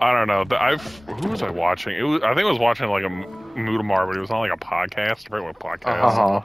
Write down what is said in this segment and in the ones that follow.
I don't know. I've who was I watching? It was, I think I was watching like a Mutahar, but it was on like a podcast. I forget what podcast. Uh huh.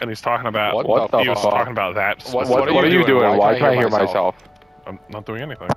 And he's talking about What What the he was fuck? talking about that. What, specific- what, are you doing? Why can't I hear myself? I'm not doing anything.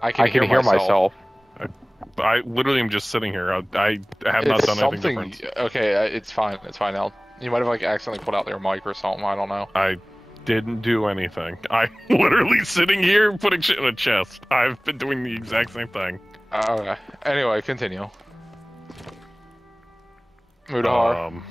I can, hear, myself. I literally am just sitting here. I, I have not It's done anything different. Okay, uh, it's fine. It's fine now. You might have like accidentally pulled out their mic or something. I don't know. I didn't do anything. I literally sitting here putting shit in a chest. I've been doing the exact same thing. Okay. Anyway, continue. Mutahar, Um,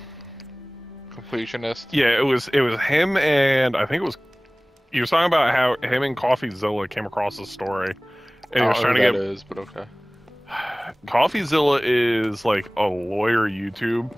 completionist. yeah, it was it was him and I think it was he was talking about how him and CoffeeZilla came across the story, and he I was don't trying to know get who that is, but okay. CoffeeZilla is like a lawyer YouTube,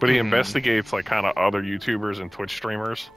but he Mhm. investigates like kind of other YouTubers and Twitch streamers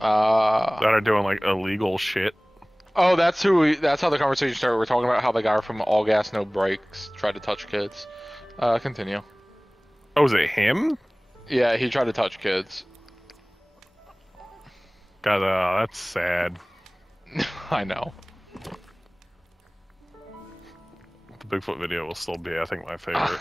Uh, that are doing like illegal shit. Oh, that's who. We, that's how the conversation started. We're talking about how the guy from All Gas No Brakes tried to touch kids. Uh, continue. Oh, is it him? Yeah, he tried to touch kids. God, uh, that's sad. I know. The Bigfoot video will still be, I think, my favorite.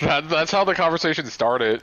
That, that's how the conversation started.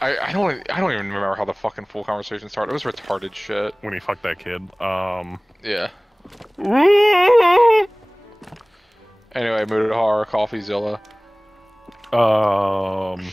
I, I don't I don't even remember how the fucking full conversation started. It was retarded shit. when he fucked that kid. Um. Yeah. Anyway, Mutahar, CoffeeZilla. Um.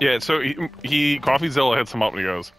Yeah, so he, he CoffeeZilla hits him up and he goes,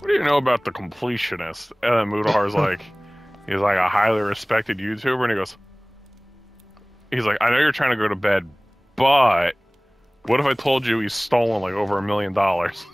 "What do you know about the completionist?" And then Mutahar's like, he's like a highly respected YouTuber, and he goes, he's like, "I know you're trying to go to bed, but what if I told you he's stolen like over a million dollars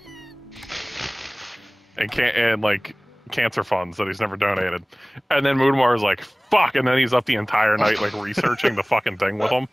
and can't and like cancer funds that he's never donated?" And then Mutahar is like, "Fuck!" And then he's up the entire night like researching the fucking thing with him.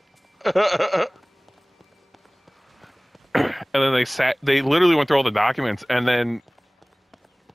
and then they sat they literally went through all the documents and then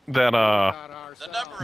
then uh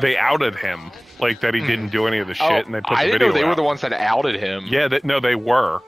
they outed him like that he didn't do any of the shit Oh, and they put I the didn't video know they were the ones that outed him. yeah that, no they were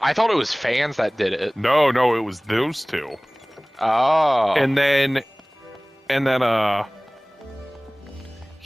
I thought it was fans that did it. no no it was those two Oh. and then and then uh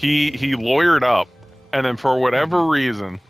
he he lawyered up and then for whatever reason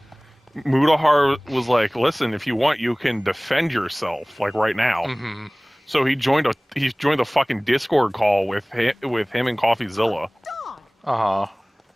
Mutahar was like listen if you want you can defend yourself like right now. Hmm So he joined a he joined a fucking Discord call with him, with him and CoffeeZilla, Uh huh.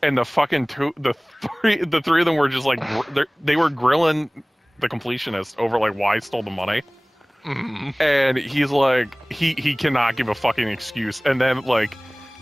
and the fucking two the three the three of them were just like gr- they're- were grilling the completionist over like why he stole the money, hmm and he's like he he cannot give a fucking excuse, and then like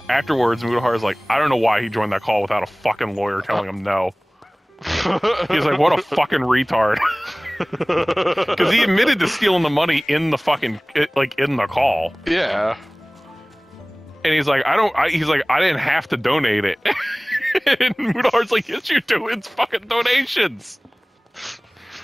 afterwards Mutahar is like I don't know why he joined that call without a fucking lawyer telling him no. He's like what a fucking retard. Because he admitted to stealing the money in the fucking like in the call. yeah. And he's like, I don't. I, he's like, I didn't have to donate it. and Mudar's like, Yes, you do. It's fucking donations.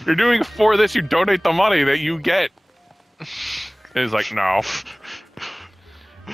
You're doing for this. You donate the money that you get. And he's like, No.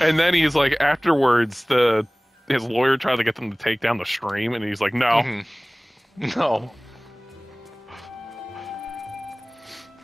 And then he's like, afterwards, the his lawyer tried to get them to take down the stream, and he's like, No. Mhm. No.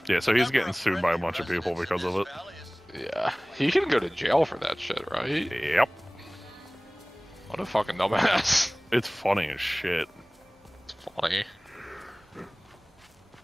Yeah, so he's getting sued by a bunch of people because of it. Yeah. He can go to jail for that shit, right? Yep. What a fucking dumbass. It's funny as shit. It's funny.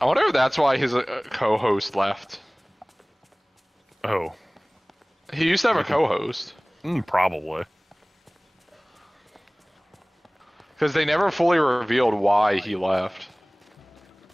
I wonder if that's why his uh, co-host left. Oh, He used to have a co-host mm, probably. because they never fully revealed why he left.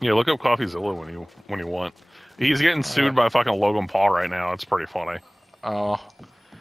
Yeah, look up CoffeeZilla when you when you want. He's getting sued by fucking Logan Paul right now. It's pretty funny Oh.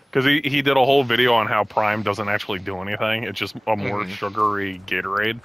because he he did a whole video on how Prime doesn't actually do anything. It's just a more Mhm. sugary Gatorade.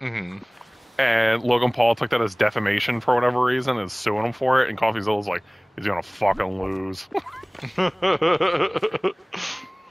Mm hmm And Logan Paul took that as defamation for whatever reason and is suing him for it. And CoffeeZilla's like, he's gonna fucking lose.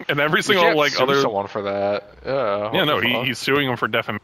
and every single like other someone for that. Yeah. Yeah, no, he, he's suing him for defamation.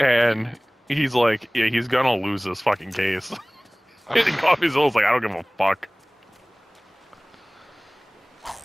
And he's like, yeah, he's gonna lose this fucking case. and CoffeeZilla's like, I don't give a fuck.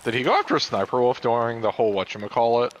Did he go after Sniper Wolf during the whole whatchamacallit?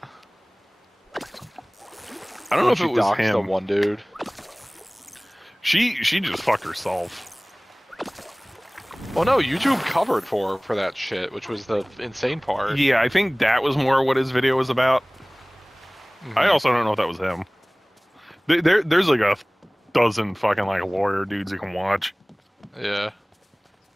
I don't know if it was him. the one dude. She she just fucked herself. Well, no, YouTube covered for for that shit, which was the insane part. Yeah, I think that was more what his video was about. I Mhm. also don't know if that was him. There, there's like a dozen fucking like lawyer dudes you can watch. Yeah.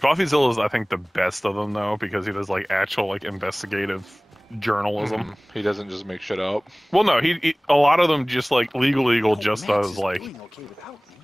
CoffeeZilla is, I think, the best of them though because he does like actual like investigative journalism. Mhm. He doesn't just make shit up. Well, no, he, he a lot of them just like legal legal, Oh, just Max does is like doing okay without me.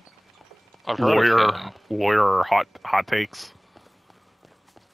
I've heard lawyer lawyer hot hot takes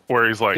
where he's like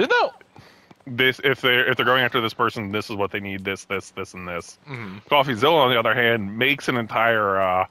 this if they're if they're going after this person this is what they need this this this and this Mhm. coffeezilla on the other hand makes an entire uh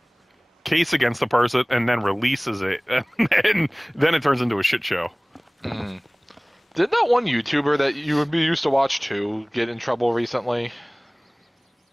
case against the person and then releases it and then then it turns into a shit show Mhm. Did that one YouTuber that you would be used to watch too get in trouble recently?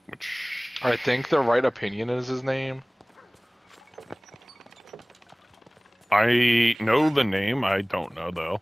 which I think the right opinion is his name. I know the name i don't know though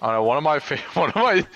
I know one of my fa- one of my.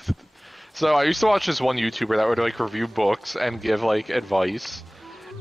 So I used to watch this one YouTuber that would like review books and give like advice,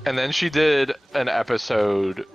and then she did an episode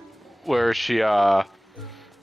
where she uh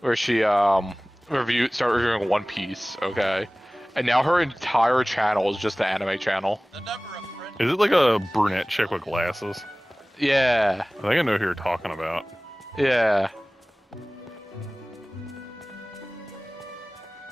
where she um reviewed started reviewing One Piece. Okay, and now her entire channel is just the anime channel. is it like a brunette chick with glasses Yeah, i think i know who you're talking about yeah.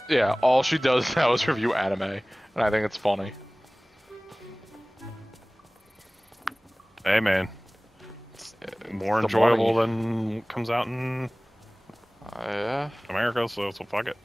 Yeah, all she does now is review anime, and I think it's funny. hey man it's more enjoyable money. than comes out in Uh, yeah. america so so fuck it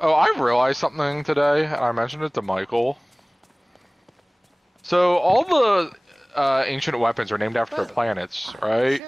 Oh, I realized something today, and I mentioned it to Michael. So all the uh, ancient weapons are named after planets, right?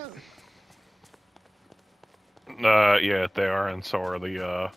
Uh, yeah, they are, and so are the, uh.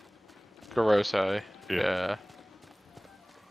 Yeah. Yeah.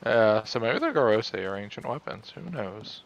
Yeah, so maybe the Gorosei are ancient weapons. Who knows?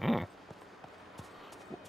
hmm.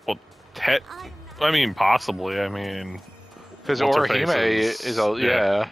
Well, Tet, I mean, possibly, I mean, Because Orihime is, is- a yeah. yeah.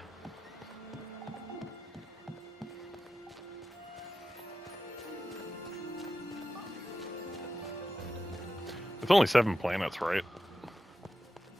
It's only seven planets, right?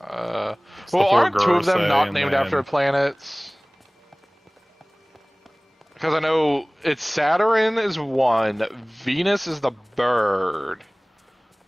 Uh, It's well, aren't two of them not named then- after planets? Because I know it's Saturn is one, Venus is the bird,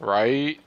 right?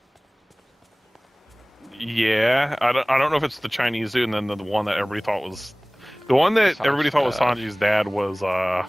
Yeah, I don't, I don't know if it's the Chinese zoo, and then the, the one that everybody thought was, the one that Sanji's everybody thought was. Sanji's dad was, uh,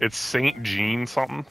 it's Saint Jean something,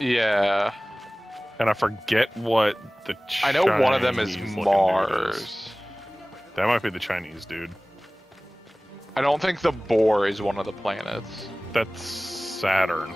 Yeah, and I forget what the. I know one of them is Chinese is. Mars. That might be the Chinese dude. I don't think the boar is one of the planets. That's Saturn.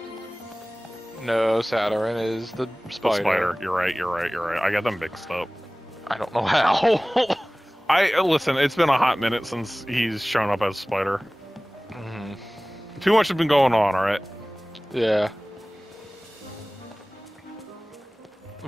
No, Saturn is the spider. The spider. You're right. You're right. You're right. I got them mixed up. I don't know how. I uh, listen. It's been a hot minute since he's shown up as Spider. Mhm. Too much has been going on. All right. Yeah.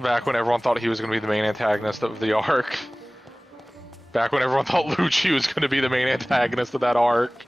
Back when everyone thought he was going to be the main antagonist of the arc. Back when everyone thought Lucci was going to be the main antagonist of that arc.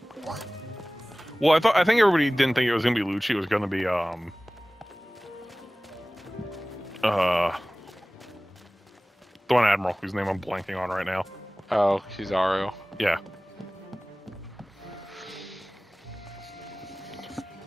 Well, I thought I think everybody didn't think it was gonna be Lucci. It was gonna be um. Uh. The one admiral whose name I'm blanking on right now. Oh, Kizaru. Yeah.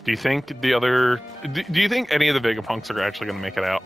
Do you think the other? Do, do you think any of the Vegapunks are actually gonna make it out?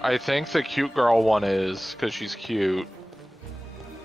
I think the cute girl one is because she's cute.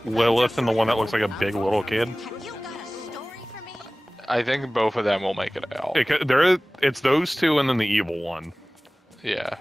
Lilith and the one that looks like a big little kid. Have you got a story for me? I think both of them will make it out. It, there, it's those two and then the evil one. Yeah.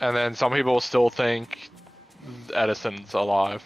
And then some people still think Edison's alive.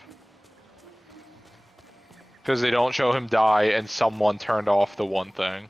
Because they don't show him die and someone turned off the one thing.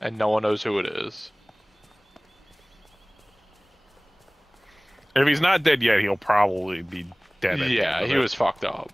And no one knows who it is. If he's not dead yet, he'll probably be dead. at yeah, he was fucked up.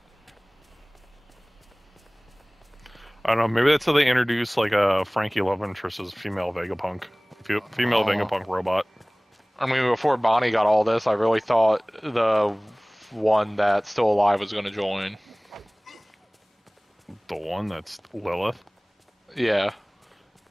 I don't know. Maybe that's how they introduce like a Franky love interest as female Vegapunk, Fe- female Oh. Vegapunk robot. I mean, before Bonnie got all this, I really thought the one that's still alive was going to join. The one that's Lilith. Yeah.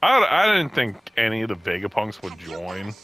I, I didn't think any of the Vegapunks would join.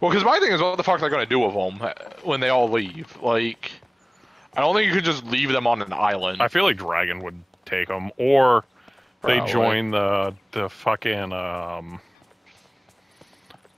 Story for me? Well, because my thing is, what the fuck are they going to do with them when they all leave? Like, I don't think you could just leave them on an island. I feel like Dragon would take them, or they Probably. join the the fucking um.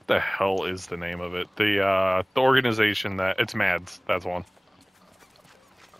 The hell is the name of it? The uh the organization that it's Mads. That's one.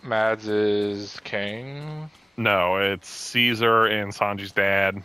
Mads is king. No, it's Caesar and Sanji's dad.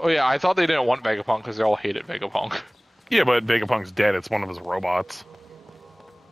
Oh yeah, I thought they didn't want Vegapunk because they all hated Vegapunk. Yeah, but Vegapunk's dead. It's one of his robots,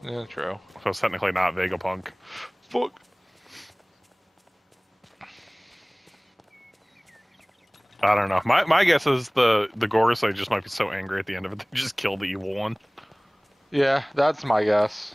yeah, true. so it's technically not Vegapunk. Fuck. I don't know. My my guess is the the Gorosei just might be so angry at the end of it they just kill the evil one. Yeah, that's my guess.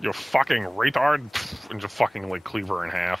You fucking retard, and just fucking like cleaver in half.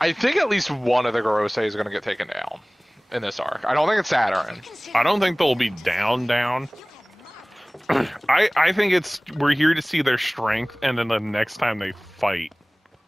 I think at least one of the Gorosei is gonna get taken down in this arc. I don't think it's Saturn. I don't think they'll be down down. I I think it's we're here to see their strength, and then the next time they fight,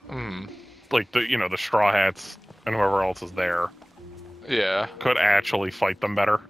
Hmm. like the you know the Straw Hats and whoever else is there Yeah. could actually fight them better.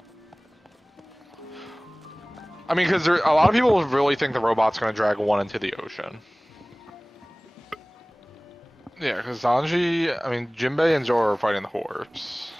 I mean, because a lot of people really think the robot's gonna drag one into the ocean. Yeah, because Sanji, I mean, Jinbei and Zoro are fighting the horse.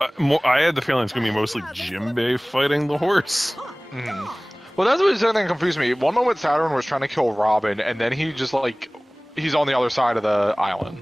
Uh, mo I had the feeling it's gonna be mostly Jimbei fighting the horse. Mhm. Well, that's what something confused me. One moment Saturn was trying to kill Robin, and then he just like he's on the other side of the island.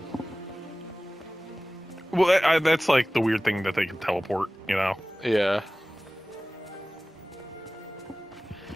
Well, that, I, that's like the weird thing that they can teleport. You know, Yeah.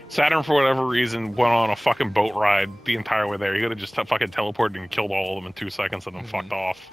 Saturn for whatever reason went on a fucking boat ride the entire way there. He could have just t- fucking teleported and killed all of them in two seconds and then fucked off.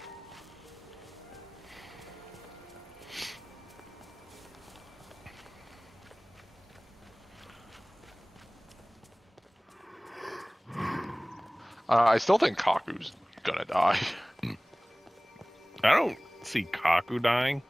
Uh, I still think Kaku's gonna die. I don't see Kaku dying.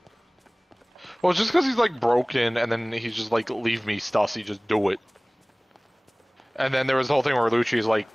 Well, it's just because he's like broken, and then he's just like, "Leave me, Stussy, just do it." And then there was the whole thing where Lucci's like,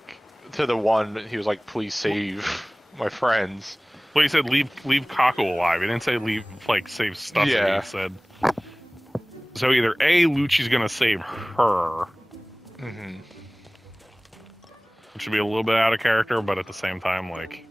to the one, he was like, "Please save my friends." Well, he said leave leave Kaku alive. He didn't say leave like save stuff. Yeah. He said. So either a Lucci's gonna save her, hmm which would be a little bit out of character, but at the same time, like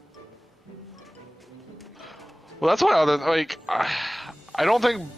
Well, that's why other like, I don't think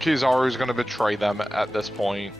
Kizaru is gonna betray them at this point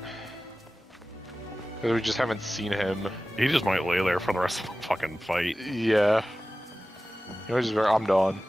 because we just haven't seen him. he just might lay there for the rest of the fucking fight. Yeah. He was just I'm done.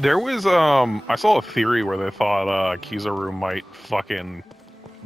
There was um I saw a theory where they thought uh Kizaru might fucking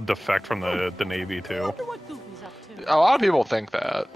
defect from the the navy too. wonder what Goofy's up to. A lot of people think that.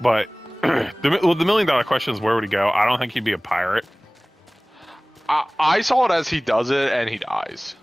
But the well, the million dollar question is where would he go? I don't think he'd be a pirate. I, I saw it as he does it and he dies.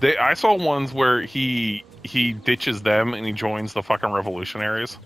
They I saw ones where he he ditches them and he joins the fucking revolutionaries.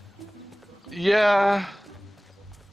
Yeah,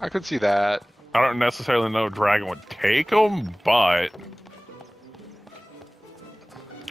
I could see that. I don't necessarily know Dragon would take him, but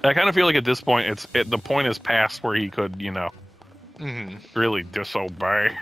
I kind of feel like at this point it's it, the point is past where he could you know hmm really disobey.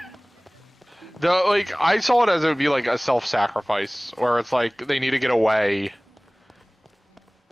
The like I saw it as it would be like a self-sacrifice, where it's like they need to get away,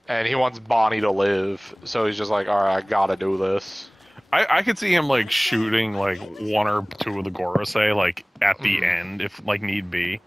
and he wants Bonnie to live, so he's just like, all right, I gotta do this. I, I could see him like shooting like one or two of the Gorosei like at the Mhm. end if like need be.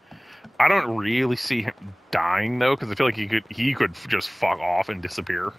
I don't really see him dying though because I feel like he could he could just fuck off and disappear.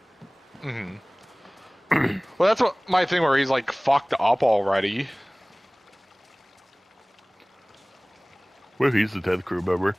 hmm well, that's what my thing where he's like fucked up already. What if he's the tenth crew member?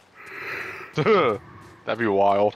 That'd be wild.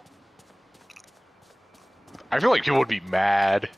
I feel like he would be mad.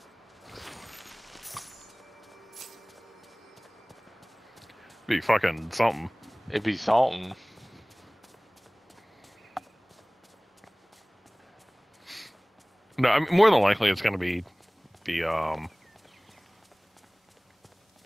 Be fucking something. It'd be something. No, I mean, more than likely it's gonna be the um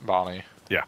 Bonnie. Yeah.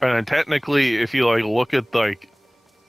And then technically if you like look at like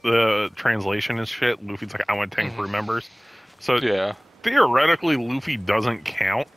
the translation and shit, Luffy's like I want ten crew members. So Yeah, theoretically Luffy doesn't count.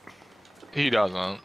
he doesn't.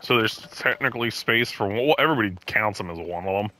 So there's technically space for well, everybody counts him as one of them,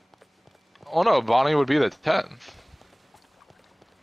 Oh no, Bonnie would be the tenth.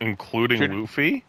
including Should- Luffy.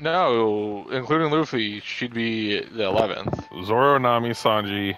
No, including Luffy, she'd be the eleventh. Zoro, Nami, Sanji,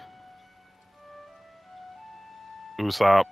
Usopp,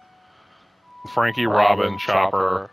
Franky, Robin, Chopper,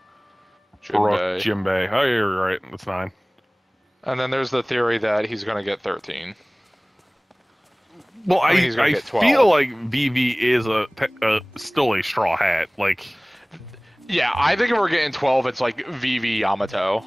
Brook, Jinbei. Jimbei. Oh, you're right. That's nine. And then there's the theory that he's gonna get thirteen. Well, I I I, feel like Vivi is a, uh still a straw hat. Like Yeah, I think if we're getting twelve, it's like Vivi Yamato.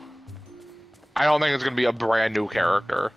I don't think it's gonna be a brand new character.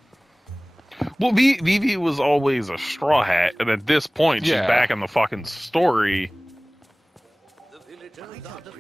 Well, v- Vivi was always a straw hat, and at this point, she's back in the fucking story.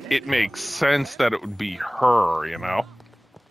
It makes sense that it would be her, you know?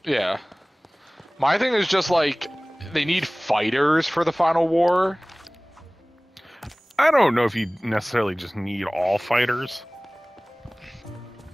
Yeah. My thing is just like they need fighters for the final war. I don't know if you necessarily just need all fighters.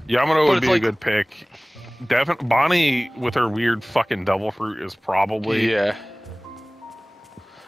Yamato But would be like- a good pick. Definitely, Bonnie with her weird fucking devil fruit is probably. Yeah.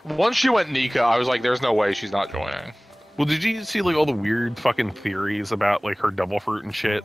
Once she went Nika, I was like, "There's no way she's not joining." Well, did you see like all the weird fucking theories about like her devil fruit and shit?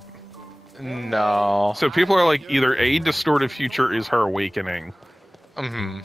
No. So people are like, either a distorted future is her awakening, hmm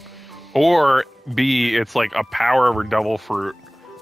or B, it's like a power of her devil fruit,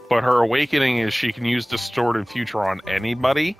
but her awakening is she can use distorted future on anybody.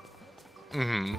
hmm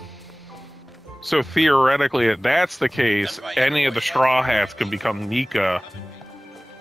So theoretically, if that's the case, any of the Straw Hats can become Nika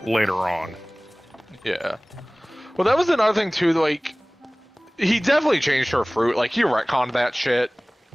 later on. Yeah. Well, that was another thing too. Like, he definitely changed her fruit. Like, he retconned that shit.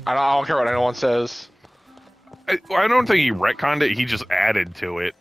I don't, I don't care what anyone says. I, I don't think he retconned it; he just added to it.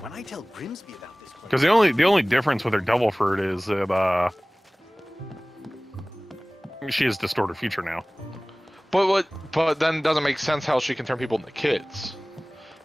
When I tell Grimsby about this Because the only the only difference with her devil fruit is that uh, she has distorted future now. But what? But then it doesn't make sense how she can turn people into kids.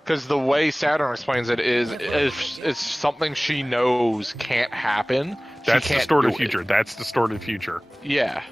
Because the way Saturn explains it is, if it's something she knows can't happen, she That's can't distorted do it. future. That's distorted future. Yeah.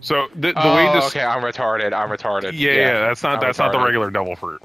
So the, the oh, way this, okay, I'm retarded. I'm retarded. yeah, yeah, that's not I'm that's not the regular devil fruit.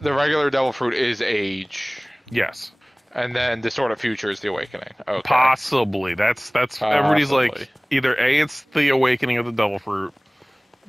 The regular devil fruit is age, Yes, and then this sort of future is the awakening. Okay. possibly. That's that's everybody's like either a it's the awakening of the devil fruit,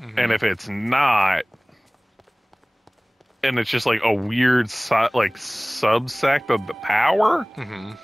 Mhm. and if it's not, and it's just like a weird su- like subsect of the power, Mhm.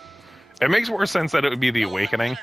it makes more sense that it would be the awakening.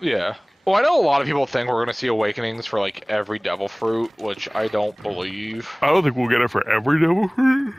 Yeah. Well, I know a lot of people think we're gonna see awakenings for like every devil fruit, which I don't believe. I don't think we'll get it for every devil fruit.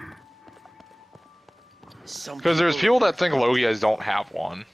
Some Because there's people that think Logias don't have one.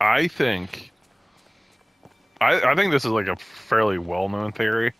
I think I, I think this is like a fairly well-known theory,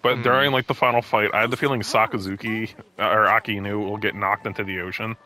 but Mhm. during like the final fight, I had the feeling Sakazuki uh, or Akainu will get knocked into the ocean,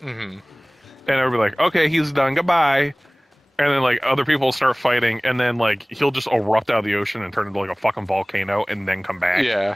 hmm and everybody like, okay, he's done, goodbye. And then like other people start fighting, and then like he'll just erupt out of the ocean and turn into like a fucking volcano, and then come back. Yeah.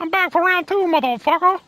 I'm back for round two, motherfucker.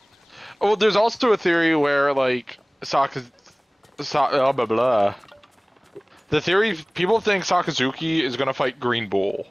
Well, there's also a theory where like Saka, Sa- uh, blah blah. The theory people think Sakazuki is gonna fight Green Bull.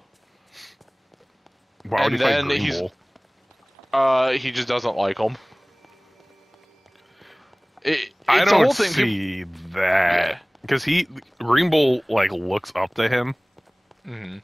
Why would And he fight Green he's- Bull? Uh, he just doesn't like him. It, I it's a whole don't thing. see that because he Green Bull like looks up to him. hmm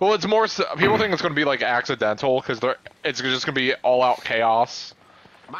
Well, it's more. s- People think it's gonna be like accidental because it's just gonna be all out chaos,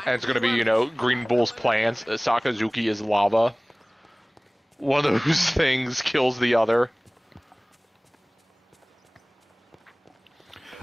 and it's gonna be you know Green Bull's plans. Sakazuki is lava. One of those things kills the other.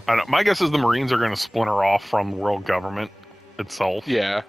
I don't, my guess is the Marines are going to splinter off from the world government itself. Yeah.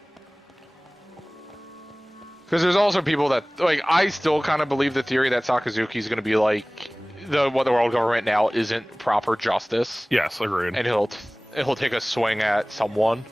Because there's also people that like I still kind of believe the theory that Sakazuki is going to be like the what the world government now isn't proper justice, Yes, agreed. and he'll t- he'll take a swing at someone.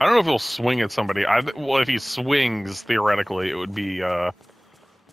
I don't know if he'll swing at somebody. I well, if he swings, theoretically, it would be. Uh,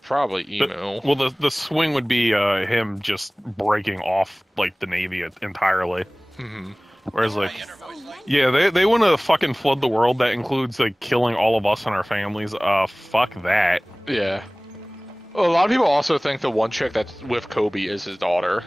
Probably the- Imu. well, the the swing would be uh, him just breaking off like the navy entirely. Mm-hmm. Whereas like, yeah, they they want to fucking flood the world. That includes like killing all of us and our families. Uh, fuck that. Yeah. A lot of people also think the one chick that's with Koby is his daughter.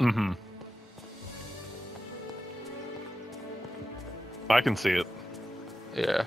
Mm-hmm. I can see it. Yeah.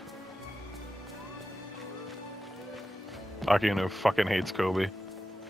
Akainu fucking hates Koby.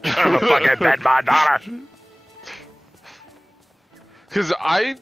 I'm fucking dead my daughter. Because I,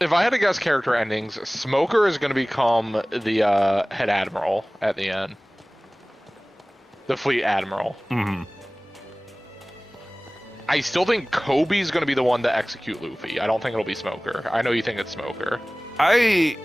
if I had to guess character endings, Smoker is going to become the uh, head admiral at the end. The fleet admiral. hmm I still think Koby's going to be the one to execute Luffy. I don't think it'll be Smoker. I know you think it's Smoker. I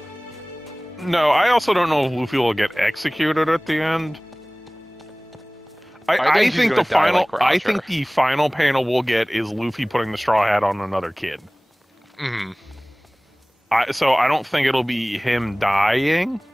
no, I also don't know if Luffy will get executed at the end. I, I I think think, he's gonna the final like I think the final panel we'll get is Luffy putting the straw hat on another kid. hmm I, so I don't think it'll be him dying.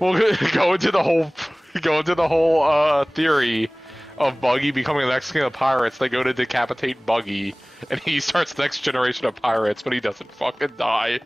We'll go into the whole go into the whole uh, theory of Buggy becoming the next king of pirates. They go to decapitate Buggy, and he starts the next generation of pirates, but he doesn't fucking die.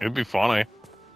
It'd be funny.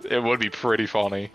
It would be pretty funny.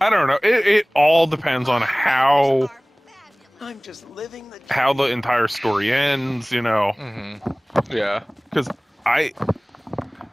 I don't know. It, it all depends on how I'm just living the how the entire story ends. You know. hmm Yeah. because I,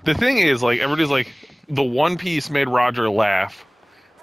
the thing is, like everybody's like, the One Piece made Roger laugh,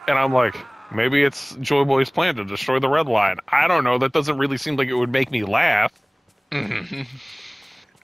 and I'm like, maybe it's Joy Boy's plan to destroy the Red Line. I don't know. That doesn't really seem like it would make me laugh.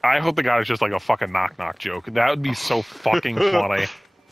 I hope the guy is just like a fucking knock knock joke. That would be so fucking funny.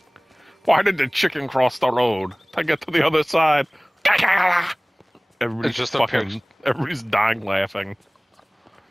Why did the chicken cross the road to get to the other side? Everybody's just fucking. Everybody's dying laughing.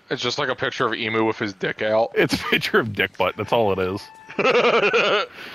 It's just like a picture of Imu with his dick out. It's a picture of dick butt. That's all it is.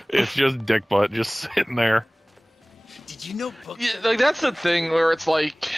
It's just dick butt just sitting there. Did you know books? Yeah, like that's the thing where it's like,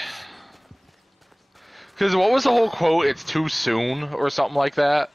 because what was the whole quote? It's too soon or something like that.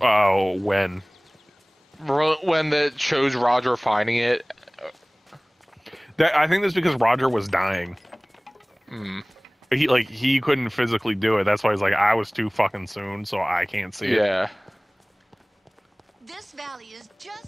Oh, when? When that shows Roger finding it. That I think that's because Roger was dying. Mm, He like he couldn't physically do it. That's why he's like, I was too fucking soon, so I can't see it. yeah. This valley is just too adorable.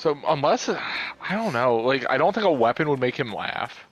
So unless I don't know, like I don't think a weapon would make him laugh.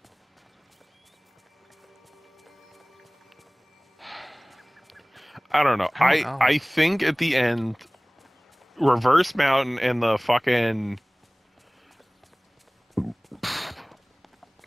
I don't know. I I don't know. I think at the end, Reverse Mountain and the fucking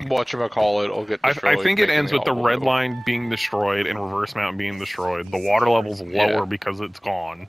What you call it? will get I, destroyed. I think it ends with the red line being destroyed and Reverse Mountain being destroyed. The water level's lower Yeah. because it's gone.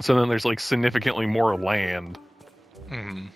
So then there's like significantly more land. Mhm.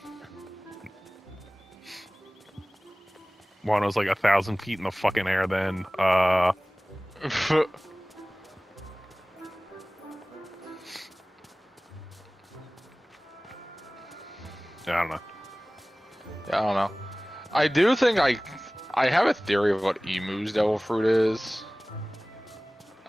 Wano's like a thousand feet in the fucking air then. Uh I don't know. Yeah, I don't know. I do think I I have a theory of what Imu's devil fruit is.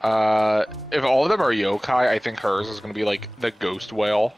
Uh, if all of them are yokai, I think hers is gonna be like the ghost whale,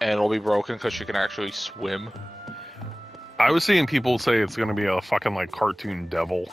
and it'll be broken because she can actually swim. I was seeing people say it's gonna be a fucking like cartoon devil.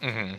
Hmm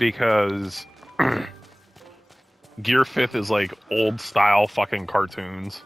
because Gear Fifth is like old style fucking cartoons,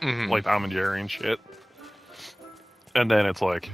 hmm like Tom and Jerry and shit. And then it's like,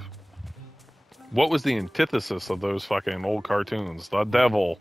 what was the antithesis of those fucking old cartoons? The devil.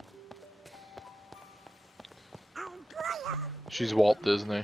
she's Walt Disney.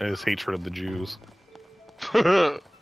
and his hatred of the Jews.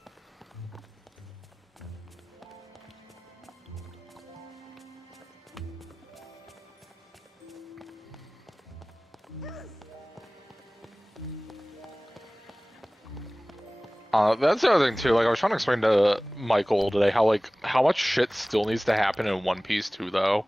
Uh, that's the other thing too. Like I was trying to explain to Michael today how like how much shit still needs to happen in One Piece too, though.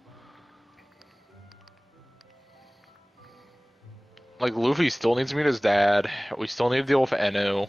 Like Luffy still needs to meet his dad. We still need to deal with Enel,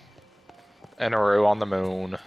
Eneru on the moon.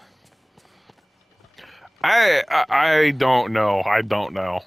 I, I I don't know. I don't know.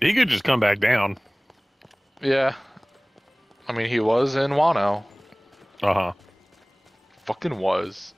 He could just come back down. Yeah, I mean he was in Wano. Uh huh. Fucking was.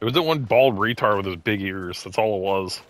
It was that one bald retard with his big ears. That's all it was.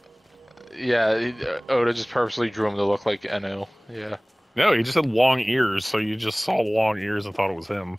Yeah, uh, Oda just purposely drew him to look like Enel. Yeah. No, he just had long ears, so you just saw long ears and thought it was him.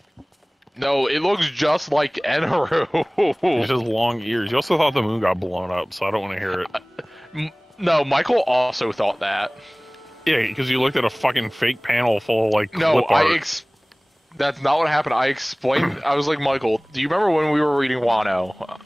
No, it looks just like It's Eneru. just long ears. You also thought the moon got blown up, so I don't want to hear it. No, Michael also thought that. Yeah, because you looked at a fucking fake panel full of like No, I ex- That's not what happened. I explained. I was like, Michael, do you remember when we were reading Wano?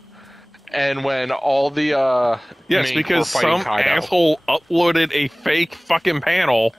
And when all the uh yes, because some Kaido? asshole uploaded a fake fucking panel.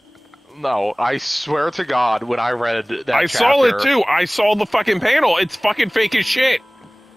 No, I swear to God, when I read that, I saw it too. I saw the fucking panel. It's fucking fake as shit.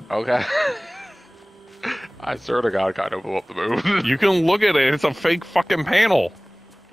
Okay. I swear to God, Kaido blew up the moon. You can look at it. It's a fake fucking panel.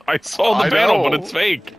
I saw the I panel, know. but it's fake.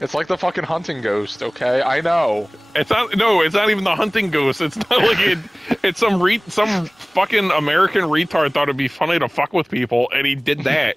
It's like the fucking hunting ghost. Okay, I know. It's not. No, it's not even the hunting ghost. It's not like it. It's some re, some fucking American retard thought it'd be funny to fuck with people, and he did that.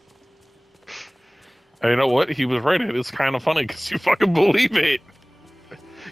and you know what? He was right. It is kind of funny because you fucking believe it.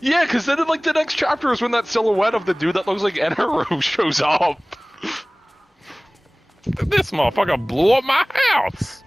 Yeah, because then like the next chapter is when that silhouette of the dude that looks like Eneru shows up. This motherfucker blew up my house.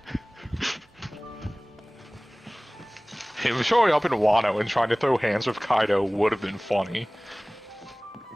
Him showing up in Wano and trying to throw hands with Kaido would have been funny.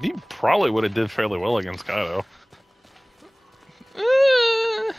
He probably would have did fairly well against Kaido. Eh.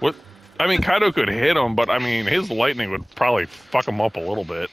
What? I mean, Kaido could hit him, but I mean, his lightning would probably fuck him up a little bit.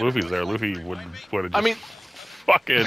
Luffy's there. Luffy would would have. I mean, fucking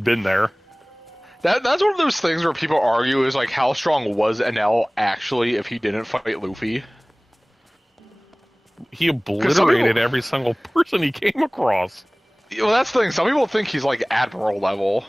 been there. that that's one of those things where people argue is like how strong was Enel actually if he didn't fight Luffy? He obliterated people- every single person he came across. Well, that's the thing. Some people think he's like admiral level.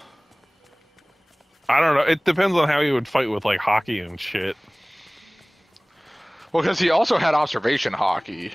I don't know. It depends on how you would fight with like haki and shit. Well, because he also had observation haki.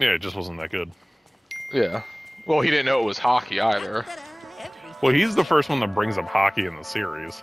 Yeah, it just wasn't that good. Yeah. Well, he didn't know it was haki either. Well, he's the first one that brings up haki in the series.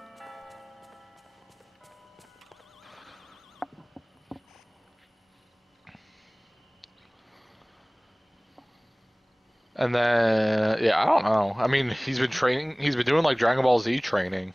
And then, yeah, I don't know. I mean, he's been training. He's been doing like Dragon Ball Z training.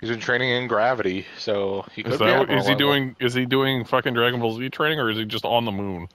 He's been training in gravity, so he could Is be. that admiral is he level. doing? Is he doing fucking Dragon Ball Z training, or is he just on the moon?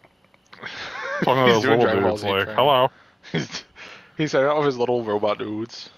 Talking to those little Dragon dudes, like, training. hello. He's setting up his little robot dudes.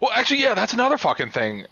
Well, actually, yeah, that's another fucking thing.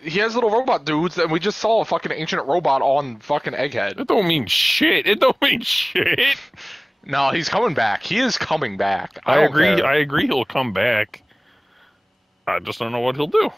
He has little robot dudes, and we just saw a fucking ancient robot on fucking Egghead. It don't mean shit. It don't mean shit. No, he's coming back. He is coming back. I, I, agree. care. I agree. He'll come back. I just don't know what he'll do.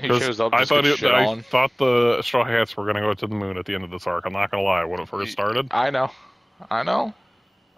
he 'Cause shows up. I thought it, I on. thought the Straw Hats were gonna go to the moon at the end of this arc. I'm not gonna lie. When it first started, I know. I know.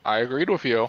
I agreed with you.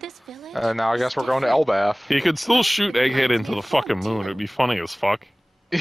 This village. And now I guess we're going to different. Elbaph. he could still shoot Egghead into the fucking moon. It'd be funny as fuck.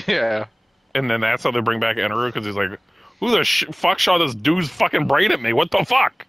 yeah. And then that's how they bring back Eneru because he's like, "Who the sh- fuck shot this dude's fucking brain at me? What the fuck?"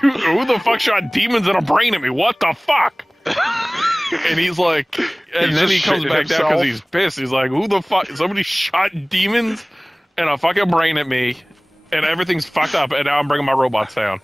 Who the fuck shot demons in a brain at me? What the fuck? and he's like, and He's then he comes back down because he's pissed. He's like, "Who the fuck? Somebody shot demons and a fucking brain at me, and everything's fucked up, and now I'm bringing my robots down."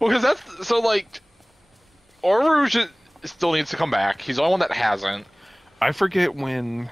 Well, because that's so like, Oru still needs to come back. He's the only one that hasn't. I forget when.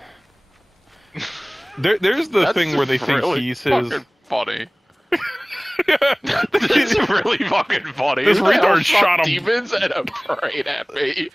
There, there's the That's thing where they think really he's his. fucking funny. it's really fucking funny. This retard shot him. demons and a brain at me.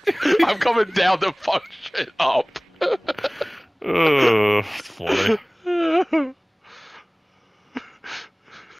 I'm coming down to fuck shit up. Ugh, funny. Play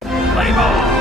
ball!